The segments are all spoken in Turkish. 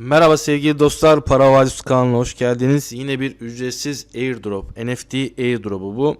Merhaba sevgili dostlar, Para Vadisi kanalına hoş geldiniz. Yine bir ücretsiz airdrop, NFT airdrop'u bu.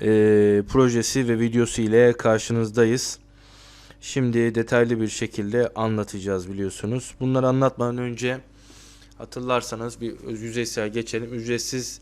Ee, projesi ve videosu ile karşınızdayız. Şimdi detaylı bir şekilde anlatacağız biliyorsunuz. Bunları anlatmadan önce hatırlarsanız bir yüzeysel geçelim. Ücretsiz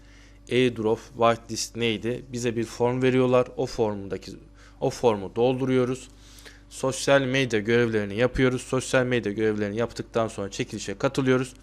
airdrop whitelist neydi? Bize bir form veriyorlar. O formundaki o formu dolduruyoruz sosyal medya görevlerini yapıyoruz. Sosyal medya görevlerini yaptıktan sonra çekilişe katılıyoruz.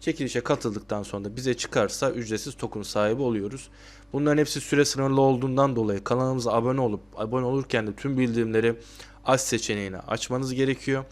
Çekilişe katıldıktan sonra da bize çıkarsa ücretsiz token sahibi oluyoruz. Bunların hepsi süre sınırlı olduğundan dolayı kanalımıza abone olup abone olurken de tüm bildirimleri aç seçeneğini açmanız gerekiyor.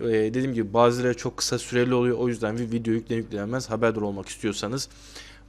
Ee, dediğim gibi bazıları çok kısa süreli oluyor. O yüzden bir video yüklenir yüklenmez haberdar olmak istiyorsanız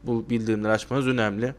bu bildirimleri açmanız önemli.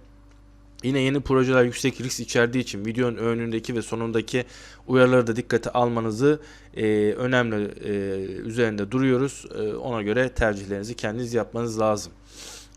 Yine yeni projeler yüksek risk içerdiği için videonun önündeki ve sonundaki uyarıları da dikkate almanızı e, önemli e, üzerinde duruyoruz. E, ona göre tercihlerinizi kendiniz yapmanız lazım.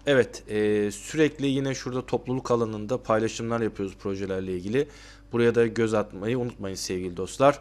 Evet e, sürekli yine şurada topluluk alanında paylaşımlar yapıyoruz projelerle ilgili. Buraya da göz atmayı unutmayın sevgili dostlar.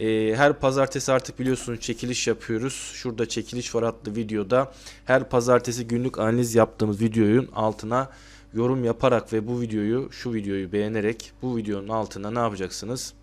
E, her pazartesi artık biliyorsunuz çekiliş yapıyoruz. Şurada çekiliş var adlı videoda. Her pazartesi günlük analiz yaptığımız videonun altına yorum yaparak ve bu videoyu şu videoyu beğenerek bu videonun altına ne yapacaksınız?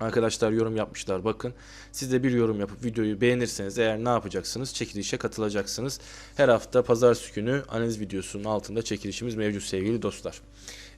Arkadaşlar yorum yapmışlar bakın. Siz de bir yorum yapıp videoyu beğenirseniz eğer ne yapacaksınız? Çekilişe katılacaksınız. Her hafta pazartesi günü analiz videosunun altında çekilişimiz mevcut sevgili dostlar.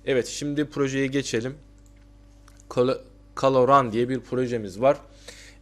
Evet şimdi projeye geçelim. Kaloran diye bir projemiz var.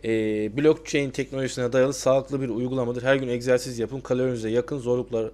Ee, blockchain teknolojisine dayalı sağlıklı bir uygulamadır. Her gün egzersiz yapın, kalorinize yakın zorluklar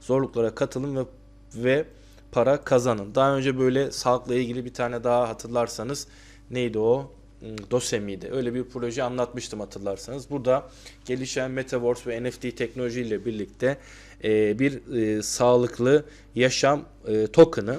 zorluklara katılın ve ve para kazanın. Daha önce böyle sağlıkla ilgili bir tane daha hatırlarsanız neydi o? Hmm, Dose miydi? Öyle bir proje anlatmıştım hatırlarsanız. Burada gelişen Metaverse ve NFT teknolojiyle birlikte e, bir e, sağlıklı yaşam e, token'ı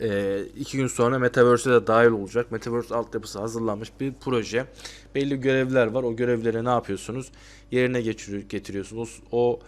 e, iki gün sonra Metaverse'e de dahil olacak. Metaverse altyapısı hazırlanmış bir proje. Belli görevler var. O görevleri ne yapıyorsunuz? Yerine getiriyorsunuz. O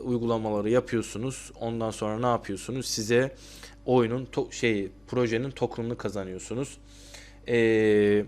uygulamaları yapıyorsunuz. Ondan sonra ne yapıyorsunuz? Size oyunun to- şey projenin token'ını kazanıyorsunuz. Ee,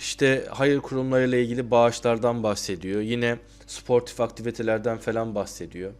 işte hayır kurumlarıyla ilgili bağışlardan bahsediyor. Yine sportif aktivitelerden falan bahsediyor.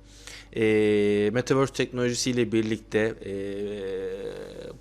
Ee, Metaverse teknolojisiyle birlikte e,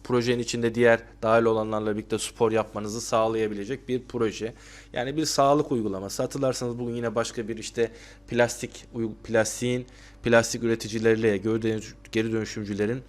projenin içinde diğer dahil olanlarla birlikte spor yapmanızı sağlayabilecek bir proje. Yani bir sağlık uygulaması. Hatırlarsanız bugün yine başka bir işte plastik plastiğin plastik üreticileriyle geri dönüşümcülerin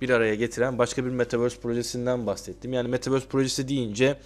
bir araya getiren başka bir Metaverse projesinden bahsettim. Yani Metaverse projesi deyince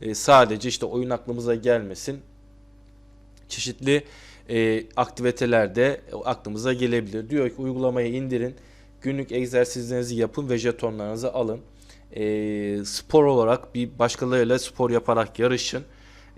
e, sadece işte oyun aklımıza gelmesin. Çeşitli e, aktivitelerde aklımıza gelebilir. Diyor ki uygulamayı indirin, günlük egzersizlerinizi yapın ve jetonlarınızı alın. E, spor olarak bir başkalarıyla spor yaparak yarışın,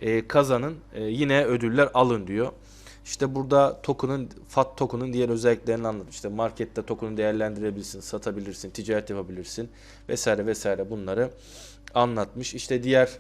e, kazanın, e, yine ödüller alın diyor. İşte burada token'ın FAT token'ın diğer özelliklerini anlatmış. İşte markette token'ı değerlendirebilirsin, satabilirsin, ticaret yapabilirsin vesaire vesaire bunları anlatmış. İşte diğer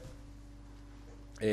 e,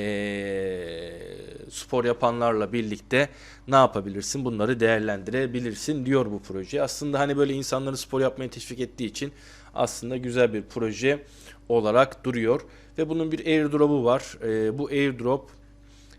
spor yapanlarla birlikte ne yapabilirsin? Bunları değerlendirebilirsin diyor bu proje. Aslında hani böyle insanları spor yapmaya teşvik ettiği için aslında güzel bir proje olarak duruyor. Ve bunun bir airdrop'u var. E, bu airdrop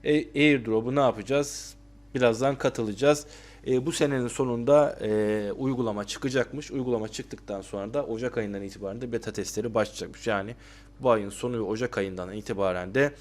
e, airdrop'u ne yapacağız? Birazdan katılacağız. E, bu senenin sonunda e, uygulama çıkacakmış. Uygulama çıktıktan sonra da Ocak ayından itibaren de beta testleri başlayacakmış. Yani bu ayın sonu ve Ocak ayından itibaren de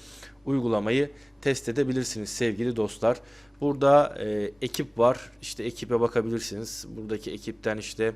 uygulamayı test edebilirsiniz sevgili dostlar. Burada e, ekip var. İşte ekibe bakabilirsiniz. Buradaki ekipten işte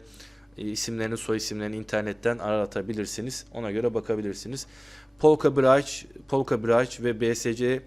e, isimlerini, soy isimlerini internetten aratabilirsiniz. Ona göre bakabilirsiniz. Polka Bridge, Polka Bridge ve BSC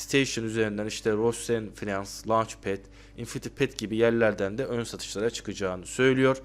Station üzerinden işte Rosen Finance, Launchpad, Infinity Pet gibi yerlerden de ön satışlara çıkacağını söylüyor.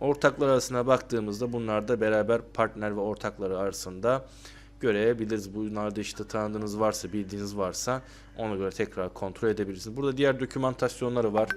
Ortaklar arasına baktığımızda bunlar da beraber partner ve ortakları arasında görebiliriz. Bunlarda işte tanıdığınız varsa, bildiğiniz varsa ona göre tekrar kontrol edebilirsiniz. Burada diğer dokümantasyonları var.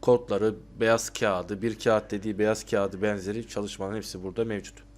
Kodları, beyaz kağıdı, bir kağıt dediği beyaz kağıdı benzeri çalışmaların hepsi burada mevcut.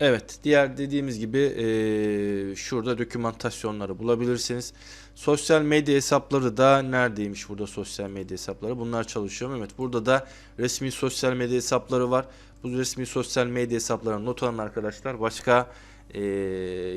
Evet, diğer dediğimiz gibi e, şurada dokümantasyonları bulabilirsiniz. Sosyal medya hesapları da neredeymiş burada sosyal medya hesapları? Bunlar çalışıyor mu? Evet, burada da resmi sosyal medya hesapları var. Bu resmi sosyal medya hesaplarına not alın arkadaşlar. Başka e,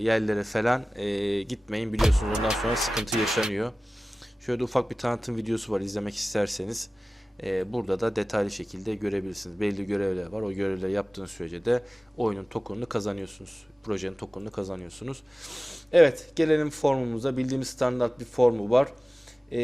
yerlere falan e, gitmeyin. Biliyorsunuz ondan sonra sıkıntı yaşanıyor. Şöyle ufak bir tanıtım videosu var izlemek isterseniz. E, burada da detaylı şekilde görebilirsiniz. Belli görevler var. O görevleri yaptığınız sürece de oyunun token'unu kazanıyorsunuz. Projenin token'unu kazanıyorsunuz. Evet gelelim formumuza. Bildiğimiz standart bir formu var. Ee,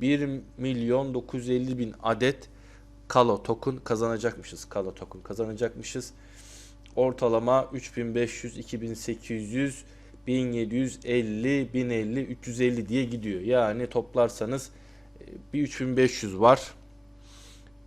1 milyon 950 bin adet Kalo token kazanacakmışız. Kalo token kazanacakmışız. Ortalama 3500, 2800, 1750, 1050, 350 diye gidiyor. Yani toplarsanız e, bir 3500 var.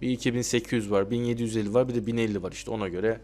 Bir 2800 var, 1750 var, bir de 1050 var işte ona göre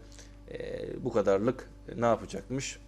e, bu kadarlık ne yapacakmış?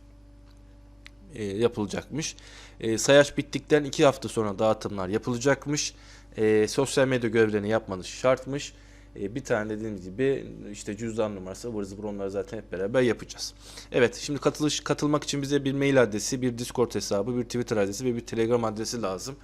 E, yapılacakmış. E, sayaç bittikten 2 hafta sonra dağıtımlar yapılacakmış. E, sosyal medya görevlerini yapmanız şartmış. E, bir tane dediğim gibi işte cüzdan numarası ıvır zıvır onları zaten hep beraber yapacağız. Evet şimdi katılış katılmak için bize bir mail adresi, bir Discord hesabı, bir Twitter adresi ve bir Telegram adresi lazım.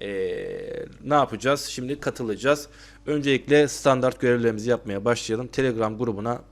Ee, ne yapacağız? Şimdi katılacağız. Öncelikle standart görevlerimizi yapmaya başlayalım. Telegram grubuna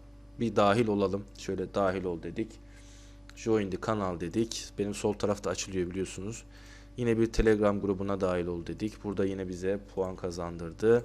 bir dahil olalım. Şöyle dahil ol dedik. Join the kanal dedik. Benim sol tarafta açılıyor biliyorsunuz. Yine bir Telegram grubuna dahil ol dedik. Burada yine bize puan kazandırdı.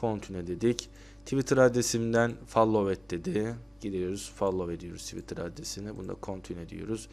Continue dedik. Twitter adresimden follow et dedi. Gidiyoruz follow ediyoruz Twitter adresine. Bunda continue diyoruz.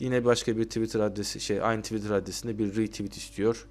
Yine başka bir Twitter adresi şey aynı Twitter adresinde bir retweet istiyor.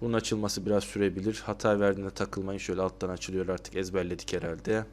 Bunun açılması biraz sürebilir. Hata verdiğinde takılmayın. Şöyle alttan açılıyor artık ezberledik herhalde.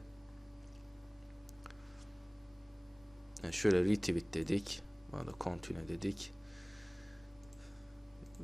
Yani şöyle retweet dedik. Buna da continue dedik.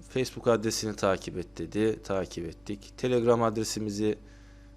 Facebook adresini takip et dedi. Takip ettik. Telegram adresimizi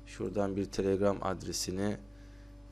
şuradan bir Telegram adresini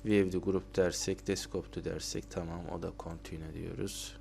View'de grup dersek, Desktop'tu dersek tamam o da continue diyoruz.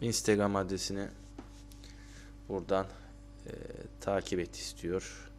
Instagram adresini buradan e, takip et istiyor.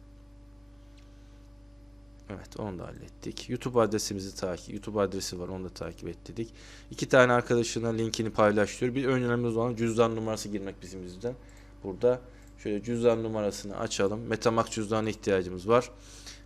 Evet onu da hallettik. YouTube adresimizi takip, YouTube adresi var onu da takip et dedik. İki tane arkadaşına linkini paylaştırıyor. Bir önemli olan cüzdan numarası girmek bizim yüzden. Burada şöyle cüzdan numarasını açalım. Metamask cüzdanına ihtiyacımız var.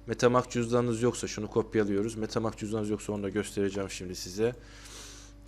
Metamask cüzdanınız yoksa şunu kopyalıyoruz. Metamask cüzdanınız yoksa onu da göstereceğim şimdi size.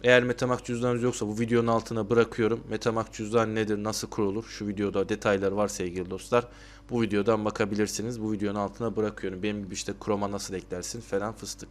Eğer Metamask cüzdanınız yoksa bu videonun altına bırakıyorum. Metamask cüzdan nedir, nasıl kurulur? Şu videoda detaylar var sevgili dostlar. Bu videodan bakabilirsiniz. Bu videonun altına bırakıyorum. Benim gibi işte Chrome'a nasıl eklersin falan fıstık.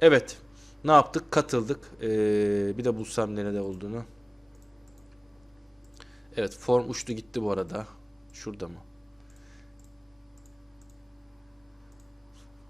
Evet. Ne yaptık? Katıldık. Ee, bir de bulsam nerede olduğunu. Evet form uçtu gitti bu arada. Şurada mı?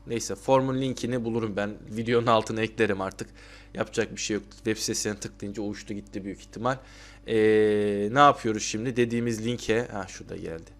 Neyse formun linkini bulurum ben. Videonun altına eklerim artık. Yapacak bir şey yok. Web sitesine tıklayınca uçtu gitti büyük ihtimal. Ee, ne yapıyoruz şimdi? Dediğimiz linke... Ha şurada geldi.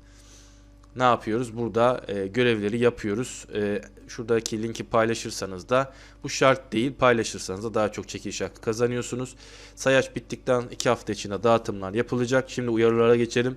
Ne yapıyoruz? Burada e, görevleri yapıyoruz. E, şuradaki linki paylaşırsanız da bu şart değil. Paylaşırsanız da daha çok çekiliş hakkı kazanıyorsunuz. Sayaç bittikten 2 hafta içinde dağıtımlar yapılacak. Şimdi uyarılara geçelim.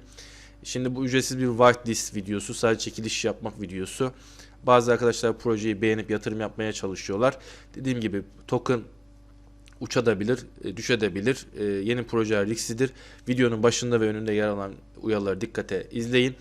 Şimdi bu ücretsiz bir whitelist videosu. Sadece çekiliş yapmak videosu. Bazı arkadaşlar projeyi beğenip yatırım yapmaya çalışıyorlar. Dediğim gibi token uçabilir, e, düşebilir. E, yeni projeler risklidir. Videonun başında ve önünde yer alan uyarıları dikkate izleyin.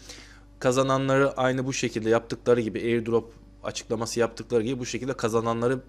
Kazananları aynı bu şekilde yaptıkları gibi airdrop açıklaması yaptıkları gibi bu şekilde kazananları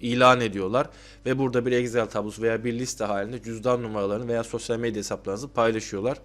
ilan ediyorlar ve burada bir Excel tablosu veya bir liste halinde cüzdan numaralarını veya sosyal medya hesaplarınızı paylaşıyorlar.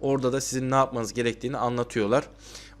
Orada da sizin ne yapmanız gerektiğini anlatıyorlar.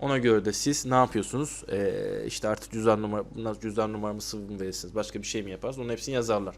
Ona göre de siz ne yapıyorsunuz? Ee, işte artık cüzdan numara, cüzdan numaramı sıvı mı verirsiniz? Başka bir şey mi yaparsınız? Onun hepsini yazarlar.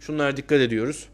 Şunlara dikkat ediyoruz.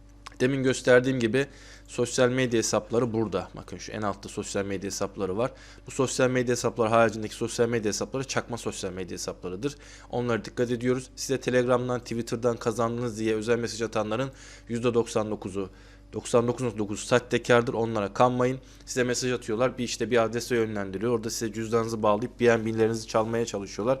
Demin gösterdiğim gibi sosyal medya hesapları burada. Bakın şu en altta sosyal medya hesapları var. Bu sosyal medya hesapları haricindeki sosyal medya hesapları çakma sosyal medya hesaplarıdır. Onlara dikkat ediyoruz. Size Telegram'dan, Twitter'dan kazandınız diye özel mesaj atanların %99'u 99.9 sahtekardır. Onlara kanmayın. Size mesaj atıyorlar. Bir işte bir adrese yönlendiriyor. Orada size cüzdanınızı bağlayıp BNB'lerinizi çalmaya çalışıyorlar.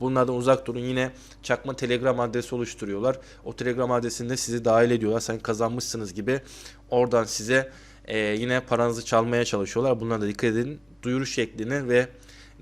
Bunlardan uzak durun. Yine çakma Telegram adresi oluşturuyorlar. O Telegram adresinde sizi dahil ediyorlar. Sen kazanmışsınız gibi. Oradan size e, yine paranızı çalmaya çalışıyorlar. Bunlara da dikkat edin. Duyuru şeklini ve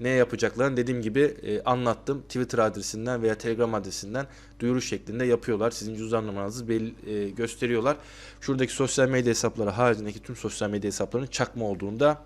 ne yapacaklarını dediğim gibi e, anlattım. Twitter adresinden veya Telegram adresinden duyuru şeklinde yapıyorlar. Sizin cüzdan numaranızı belli, e, gösteriyorlar. Şuradaki sosyal medya hesapları haricindeki tüm sosyal medya hesaplarının çakma olduğunu da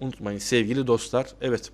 unutmayın sevgili dostlar. Evet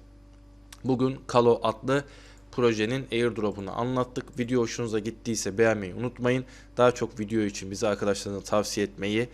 bugün Kalo adlı projenin airdrop'unu anlattık. Video hoşunuza gittiyse beğenmeyi unutmayın. Daha çok video için bizi arkadaşlarınıza tavsiye etmeyi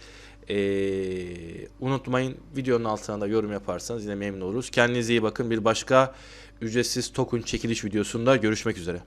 eee, unutmayın. Videonun altına da yorum yaparsanız yine memnun oluruz. Kendinize iyi bakın. Bir başka ücretsiz token çekiliş videosunda görüşmek üzere.